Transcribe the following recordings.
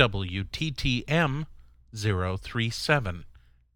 WTTM 037,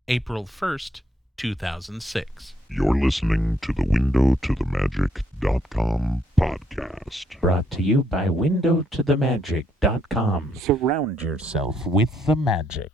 April 1st, 2006. You're listening to the Window to the Magic.com podcast. Brought to you by WindowToTheMagic.com. Surround yourself with the magic.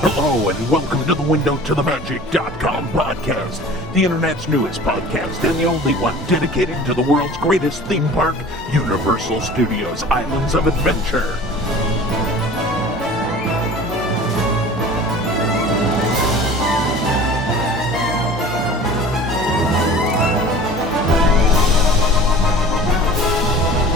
Hello and welcome to the Window to the Magic.com podcast, the internet's newest podcast and the only one dedicated to the world's greatest theme park, Universal Studios Islands of Adventure.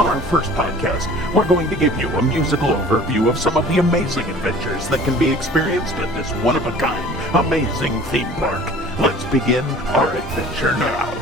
On our first podcast, we're going to give you a musical overview of some of the amazing adventures that can be experienced at this one of a kind, amazing theme park. Let's begin our adventure now.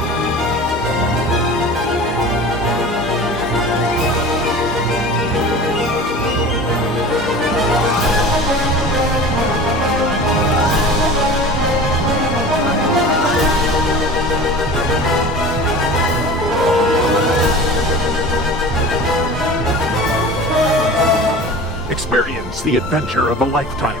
Experience the adventure of a lifetime.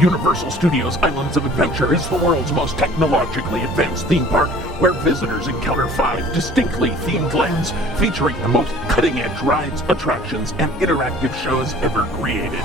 Universal Studios Islands of Adventure is the world's most technologically advanced theme park where visitors encounter five distinctly themed lands featuring the most cutting edge rides, attractions, and interactive shows ever created.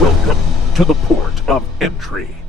Welcome to the port of entry.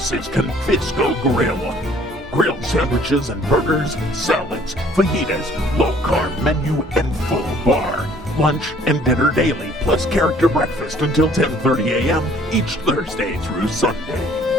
Is Confisco Grill. Grilled sandwiches and burgers, salads, fajitas, low carb menu, and full bar. Lunch and dinner daily, plus character breakfast until 10:30 a.m. each Thursday through Sunday.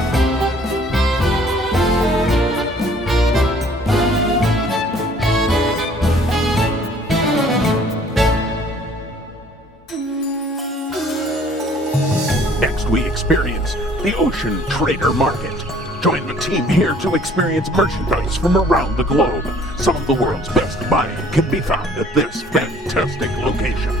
Trader Market. Join the team here to experience merchandise from around the globe. Some of the world's best buying can be found at this fantastic location.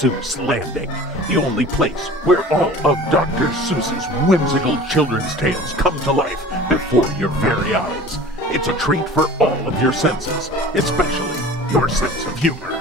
Seuss Landing, the only place where all of Dr. Seuss's whimsical children's tales come to life before your very eyes. It's a treat for all of your senses, especially your sense of humor.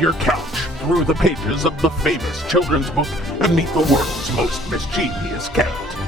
Your couch through the pages of the famous children's book and meet the world's most mischievous cat.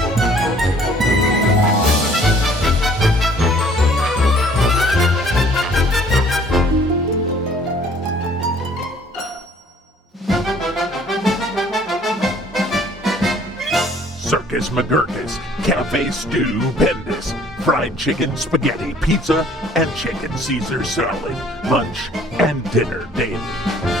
McGurkus, Cafe Stupendous, fried chicken, spaghetti, pizza, and chicken Caesar salad, lunch and dinner daily.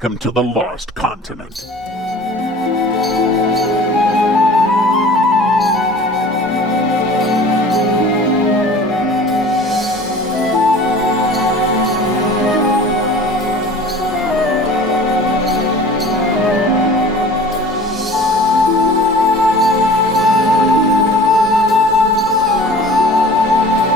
Welcome to the Lost Continent.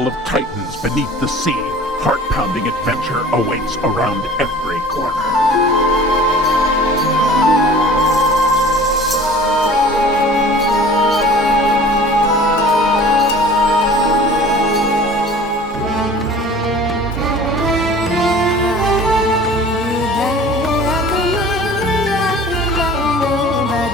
Battle of titans beneath the sea. Heart pounding adventure awaits around every corner.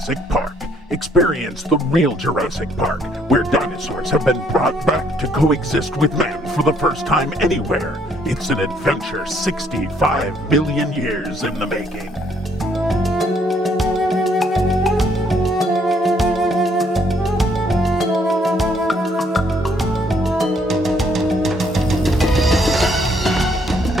Jurassic Park. Experience the real Jurassic Park, where dinosaurs have been brought back to coexist with man for the first time anywhere. It's an adventure 65 billion years in the making.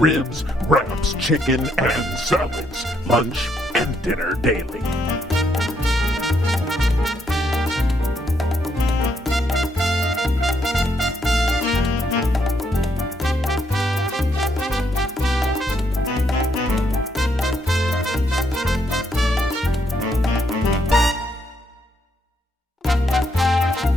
Ribs, wraps, chicken, and salads. Lunch and dinner daily.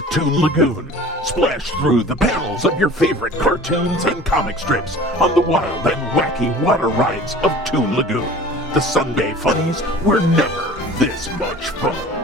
To Toon Lagoon. Splash through the panels of your favorite cartoons and comic strips on the wild and wacky water rides of Toon Lagoon. The Sunday funnies were never this much fun.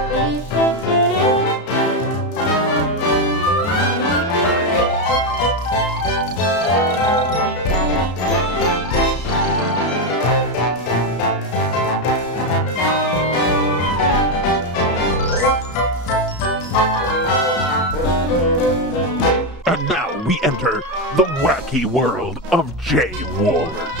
Jay Ward.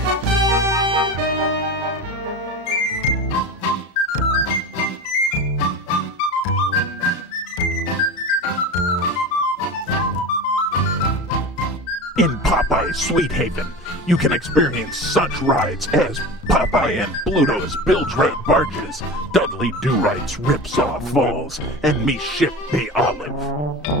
In Popeye's Sweet Haven, you can experience such rides as Popeye and Bluto's Bilge Rat Barges, Dudley Do Right's Ripsaw Falls, and Me Ship the Olive.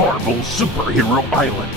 Marvel Superhero Island.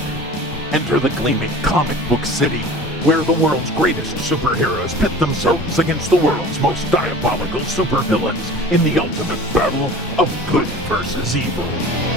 Enter the gleaming comic book city, where the world's greatest superheroes pit themselves against the world's most diabolical supervillains in the ultimate battle of good versus evil.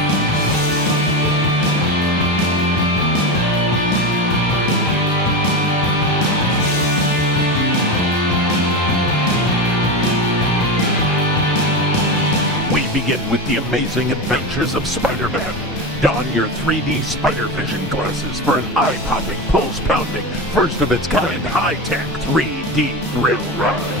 Amazing adventures of Spider Man. Don your 3D spider vision glasses for an eye popping, pulse pounding, first of its kind high tech 3D thrill ride.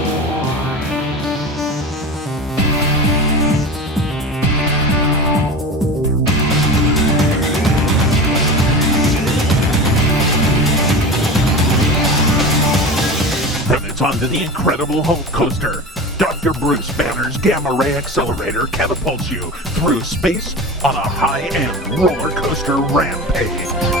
It's the Incredible Hulk Coaster. Dr. Bruce Banner's Gamma Ray Accelerator catapults you through space on a high end roller coaster rampage.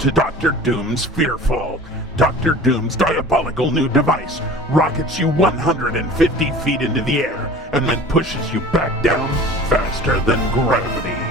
To Doctor Doom's Fearfall. Dr. Doom's diabolical new device rockets you 150 feet into the air and then pushes you back down faster than gravity.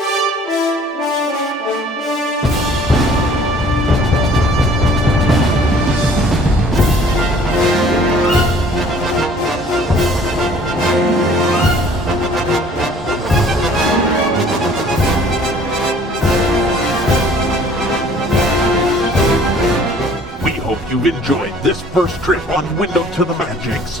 To the Magics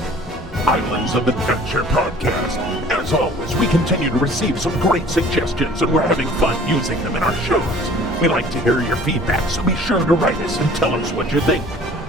Islands of Adventure podcast. As always, we continue to receive some great suggestions and we're having fun using them in our shows. We like to hear your feedback, so be sure to write us and tell us what you think.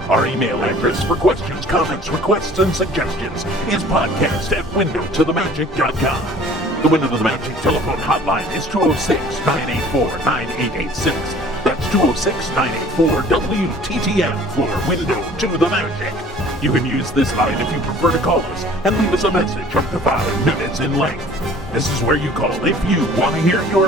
Our email address for questions, comments, requests, and suggestions is podcast at windowtothemagic.com. The Window to the Magic telephone hotline is 206 984 9886. That's 206 984 WTTM for Window to the Magic. You can use this line if you prefer to call us and leave us a message up to five minutes in length. This is where you call if you want to hear your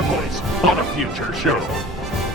voice on a future show.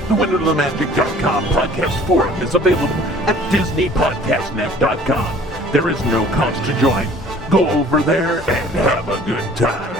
The WindowToTheMagic.com podcast forum is available at DisneyPodcastNet.com. There is no cost to join. Go over there and have a good time.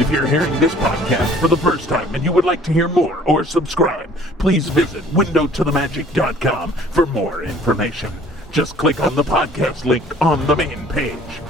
If you're hearing this podcast for the first time and you would like to hear more or subscribe, please visit windowtothemagic.com for more information. Just click on the podcast link on the main page.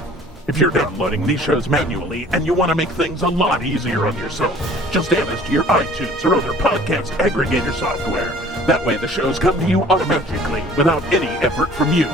If you're downloading these shows manually and you want to make things a lot easier on yourself, just add us to your iTunes or other podcast aggregator software. That way the shows come to you automatically without any effort from you.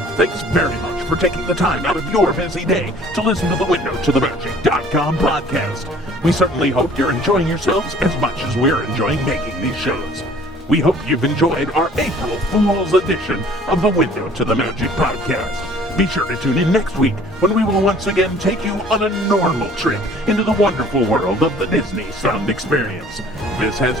Thanks very much for taking the time out of your busy day to listen to the Window to the Magic.com podcast. We certainly hope you're enjoying yourselves as much as we're enjoying making these shows. We hope you've enjoyed our April Fool's edition of the Window to the Magic podcast. Be sure to tune in next week when we will once again take you on a normal trip into the wonderful world of the Disney Sound Experience. This has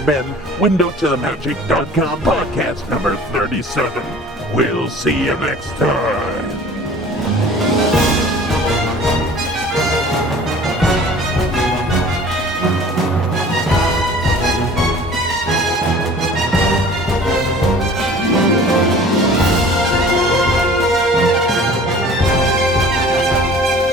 been Window to the Magic.com podcast number 37. We'll see you next time.